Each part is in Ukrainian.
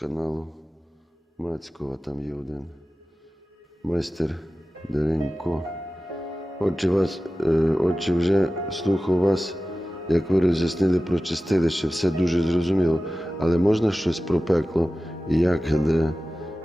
каналу Мацького, там є один майстер Деренько. Отже, вас, е, отже, вже слухав вас, як ви роз'яснили про чистилище, все дуже зрозуміло. Але можна щось про пекло і як,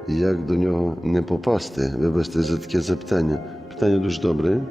і як до нього не попасти? Вибачте за таке запитання. Питання дуже добре.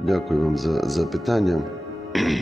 Дякую вам за запитання.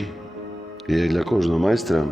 І як для кожного майстра,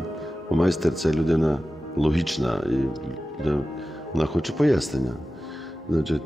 бо майстер це людина логічна, і вона хоче пояснення. Значить,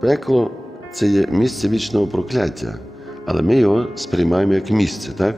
пекло це є місце вічного прокляття, але ми його сприймаємо як місце, так?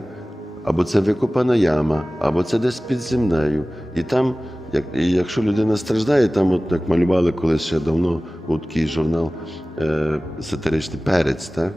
Або це викопана яма, або це десь під землею. І там, як, і якщо людина страждає, там, от як малювали колись ще давно, от такий журнал е, сатиричний перець, так?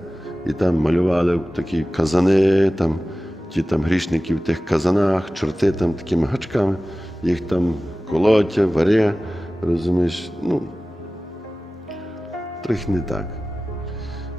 і там малювали такі казани, там, ті там грішники в тих казанах, чорти там такими гачками, їх там колотя, варє, розумієш, ну, трохи не так.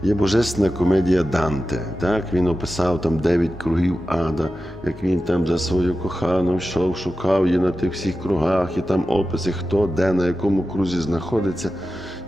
Є божественна комедія Данте. Так? Він описав там дев'ять кругів ада, як він там за свою кохану йшов, шукав її на тих всіх кругах, і там описи, хто, де, на якому крузі знаходиться,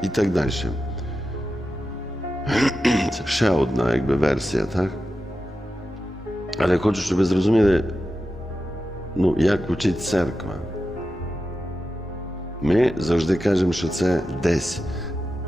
і так далі. Це ще одна якби, версія, так? Але я хочу, щоб ви зрозуміли, ну, як вчить церква. Ми завжди кажемо, що це десь.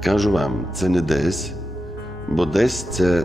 Кажу вам, це не десь, бо десь це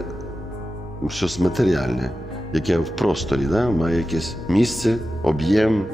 щось матеріальне, яке в просторі да? має якесь місце, об'єм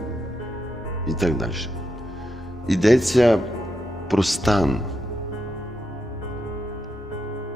і так далі. Йдеться про стан.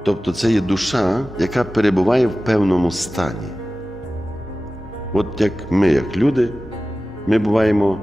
Тобто це є душа, яка перебуває в певному стані. От як ми, як люди, ми буваємо,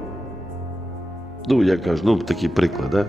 ну, я кажу, ну, такий приклад, да?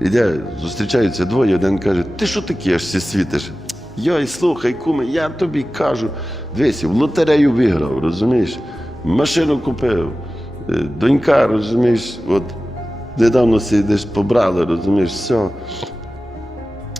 Іде, зустрічаються двоє, один каже, ти що таке аж всі світиш? Йой, слухай, куме, я тобі кажу, дивись, в лотерею виграв, розумієш? Машину купив, е, донька, розумієш, от недавно сидиш, побрали, розумієш, все.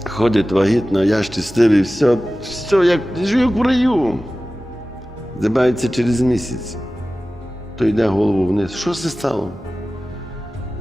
Ходить вагітна, я щасливий, все, все, як, як в раю. Забається через місяць. То йде голову вниз. Що це стало?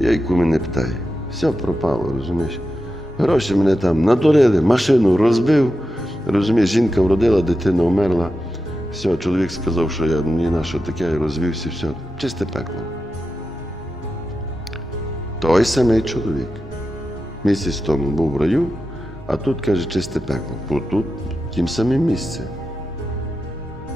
Я й куми не питаю. Все пропало, розумієш. Гроші мене там надурили, машину розбив. Розумієш, жінка вродила, дитина вмерла. Все, чоловік сказав, що я ні на що таке, і розвівся, все. Чисте пекло. Той самий чоловік. Місяць тому був в раю, а тут каже чисте пекло. Бо тут тим самим місце.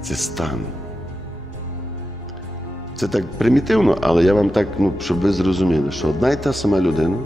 Це стан. Це так примітивно, але я вам так, ну, щоб ви зрозуміли, що одна й та сама людина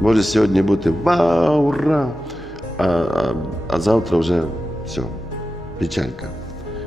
може сьогодні бути вау, ура! А, а, а завтра вже все, печалька.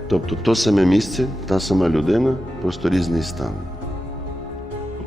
Тобто то саме місце, та сама людина, просто різний стан.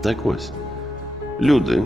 Так ось. Люди,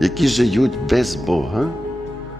які живуть без Бога,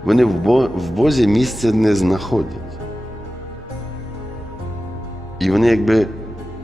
вони в Бозі місця не знаходять. І вони якби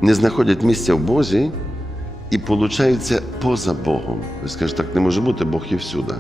не знаходять місця в Бозі і получаються поза Богом. Ви скажете, так не може бути, Бог є всюди.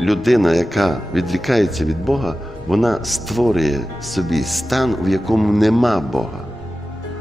Людина, яка відрікається від Бога, вона створює собі стан, в якому нема Бога.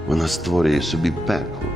Вона створює собі пекло.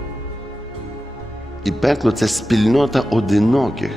І пекло це спільнота одиноких,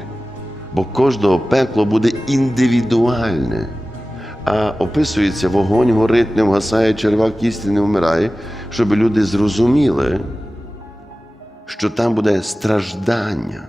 бо кожного пекло буде індивідуальне. А описується вогонь горить, не вгасає, черва кісті не вмирає, щоб люди зрозуміли, що там буде страждання.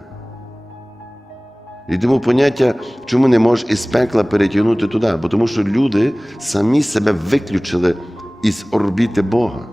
І тому поняття, чому не можеш із пекла перетягнути туди, бо тому що люди самі себе виключили із орбіти Бога.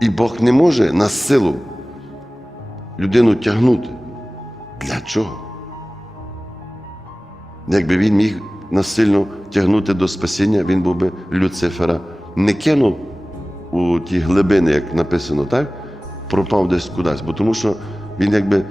І Бог не може на силу людину тягнути. Для чого? Якби він міг насильно тягнути до спасіння, він був би Люцифера не кинув у ті глибини, як написано, так? Пропав десь кудись. Бо тому що він якби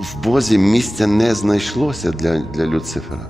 в Бозі місця не знайшлося для, для Люцифера.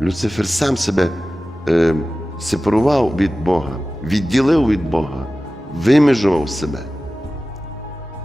Люцифер сам себе е, сепарував від Бога, відділив від Бога, вимежував себе.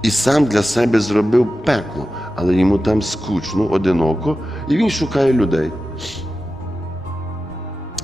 І сам для себе зробив пекло, але йому там скучно, одиноко, і він шукає людей,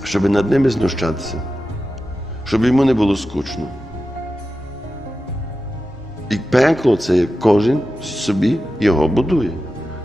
щоб над ними знущатися, щоб йому не було скучно. І пекло це кожен собі його будує.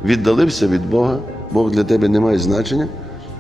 Віддалився від Бога, Бог для тебе не має значення,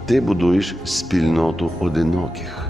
ти будуєш спільноту одиноких.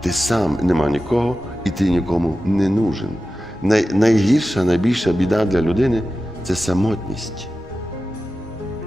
Ти сам нема нікого, і ти нікому не нужен. Най, найгірша, найбільша біда для людини це самотність.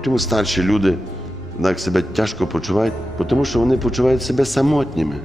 Чому старші люди так себе тяжко почувають? Тому що вони почувають себе самотніми.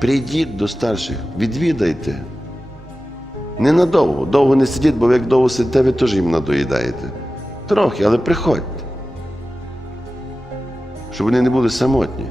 Прийдіть до старших, відвідайте. Ненадовго, довго не сидіть, бо як довго сидите, ви теж їм надоїдаєте. Трохи, але приходьте. Щоб вони не були самотні.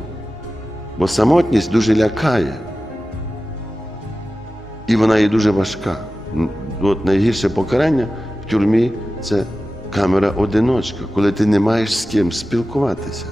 Бо самотність дуже лякає. І вона є дуже важка. От найгірше покарання в тюрмі це камера одиночка, коли ти не маєш з ким спілкуватися.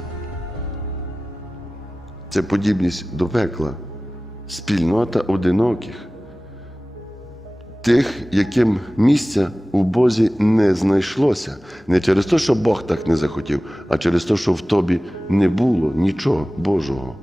Це подібність до пекла. Спільнота одиноких. Тих, яким місця у Бозі не знайшлося. Не через те, що Бог так не захотів, а через те, що в тобі не було нічого Божого.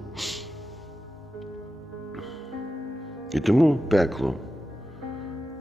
І тому пекло.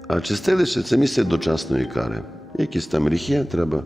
А чистилище це місце дочасної кари. Якісь там гріхи, треба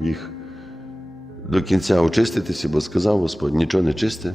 їх до кінця очиститися, бо сказав Господь, нічого не чисте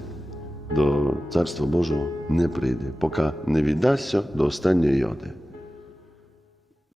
до Царства Божого не прийде, поки не віддасться до останньої йоди.